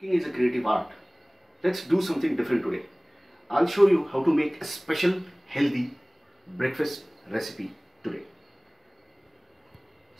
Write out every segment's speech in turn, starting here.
Cooking is a creative art. Let's do something different today. I'll show you how to make a special healthy breakfast recipe today.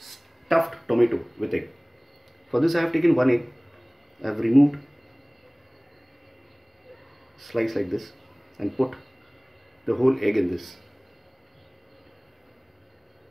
Stuffed tomato with egg. For this I have taken one egg. I have removed slice like this and put the whole egg in this.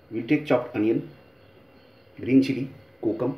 We'll take chopped onion, green chili, kokum,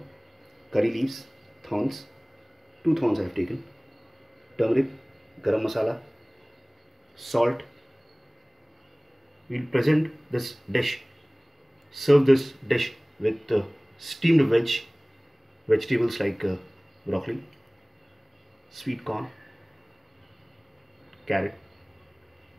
curry leaves, thorns, two thorns I have taken, turmeric, garam masala, salt. We'll present this dish, serve this dish with uh, steamed veg, vegetables like uh, broccoli, sweet corn, carrot.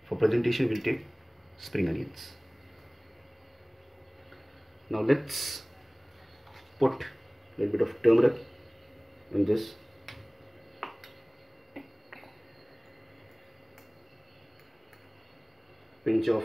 For presentation we'll take spring onions. Now let's put a little bit of turmeric in this pinch of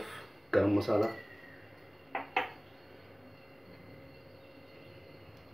garam masala.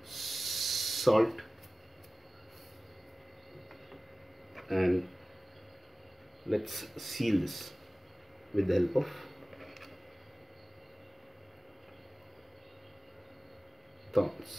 Salt. And let's seal this with the help of thorns.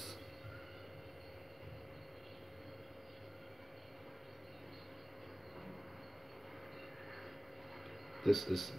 This is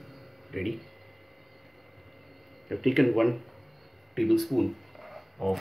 ready? I've taken one tablespoon of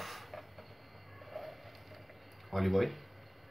olive oil.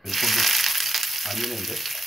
And put this onion in this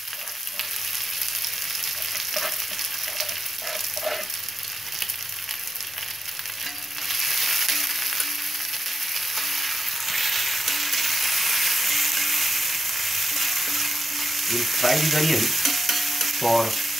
we'll fry these onions for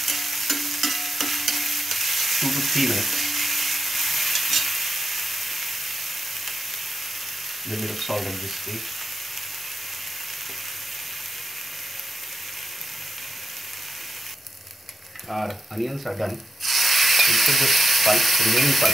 are done. We'll put this pulp, remaining pulp,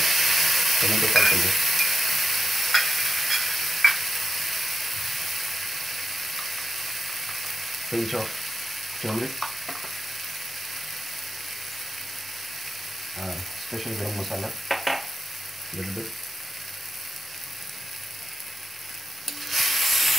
tomato pulp in this. Pinch of turmeric. Special masala. Little bit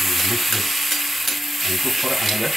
We mix this and cook for another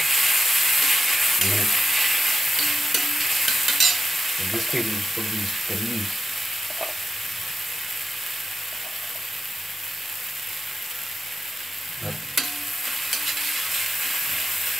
minute. At this stage we put these curry leaves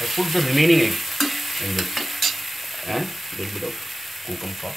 I put the remaining egg in this and a little bit of kokum for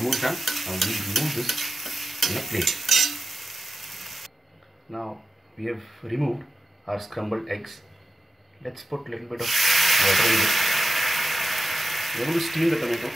almost done. Now we remove this in a plate. Now we have removed our scrambled eggs. Let's put a little bit of water in it. We're going to steam the tomato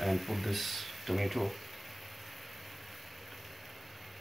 and put this tomato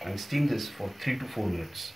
and steam this for 3 to 4 minutes.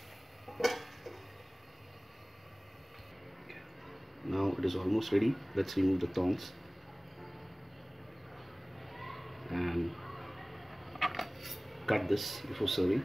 Now it is almost ready. Let's remove the thongs and cut this before serving.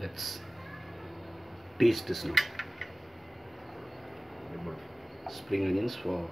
let's taste this now. Spring onions for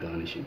garnishing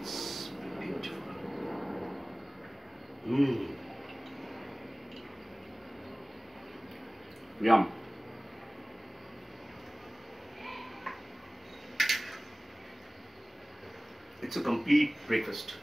It's beautiful. Mmm. Yum. It's a complete breakfast.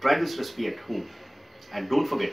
Try this recipe at home and don't forget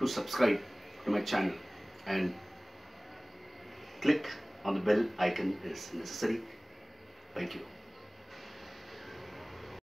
to subscribe to my channel and click on the bell icon is necessary. Thank you.